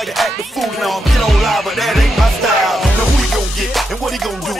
like you act the fool now. I'm Get on live, but that ain't my style. Now who he gon' get and what he gon' do?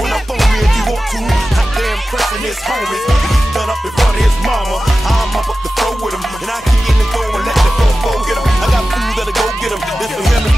When I phone me if you want to, hot damn pressing his homies. He's done up in front of his mama. I'm up up the floor with him, and I kick in the go and let the floor go get him. I got food that'll go get him. This for him